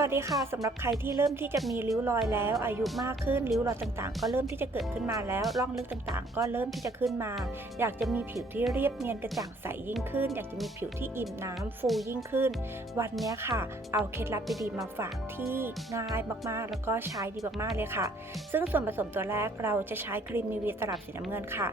วัสดีค่ะสำหรับใครที่เริ่มที่จะมีริ้วรอยแล้ว อายุมากขึ้นริ้วรอยต่างๆ ก็เริ่มที่จะเกิดขึ้นมาแล้วร่องลึกต่างๆ ก็เริ่มที่จะขึ้นมา อยากจะมีผิวที่เรียบเนียนกระจ่างใสยิ่งขึ้น อยากจะมีผิวที่อิ่มน้ำฟูยิ่งขึ้น วันนี้ค่ะ เอาเคล็ดลับดีๆมาฝากที่ง่ายมากๆ แล้วก็ใช้ดีมากๆเลยค่ะ ซึ่งส่วนผสมตัวแรกเราจะใช้ครีมมีวีตลับสีน้ำเงินค่ะ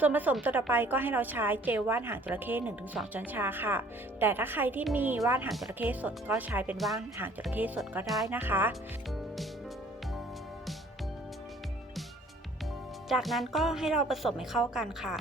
ส่วนผสมต่อไปก็ให้เราใช้เจลว่านหางจระเข้1-2 ช้อนชาค่ะ แต่ถ้าใครที่มีว่านหางจระเข้สดก็ใช้เป็นว่านหางจระเข้สดก็ได้นะคะ จากนั้นก็ให้เราผสมให้เข้ากันค่ะ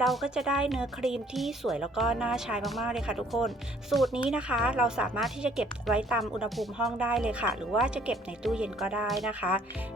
เราก็จะได้เนื้อครีมที่สวยแล้วก็น่าใช้มากๆเลยค่ะทุกคน สูตรนี้นะคะ เราสามารถที่จะเก็บไว้ตามอุณหภูมิห้องได้เลยค่ะ หรือว่าจะเก็บในตู้เย็นก็ได้นะคะ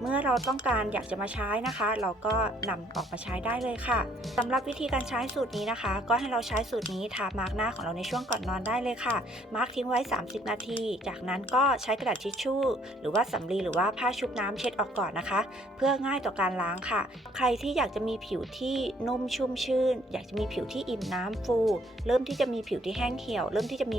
เมื่อเราต้องการอยากจะมาใช้นะคะ เราก็นำออกมาใช้ได้เลยค่ะสำหรับวิธีการใช้สูตรนี้นะคะ ก็ให้เราใช้สูตรนี้ทามาร์กหน้าของเราในช่วงก่อนนอนได้เลยค่ะ มาร์กทิ้งไว้ 30 นาที จากนั้นก็ใช้กระดาษทิชชู่ หรือว่าสำลีหรือว่าผ้าชุบน้ำเช็ดออกก่อนนะคะ เพื่อง่ายต่อการล้างค่ะ ใครที่อยากจะมีผิวที่นุ่มชุ่มชื่นอยากจะมีผิวที่อิ่มน้ำฟู เริ่มที่จะมีผิวที่แห้งเหี่ยว เริ่มที่จะมี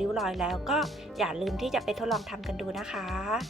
ริ้วรอยแล้วก็อย่าลืมที่จะไปทดลองทำกันดูนะคะ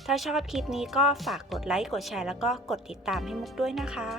ถ้าชอบคลิปนี้ก็ฝากกดไลค์ กดแชร์แล้วก็กดติดตามให้มุกด้วยนะคะ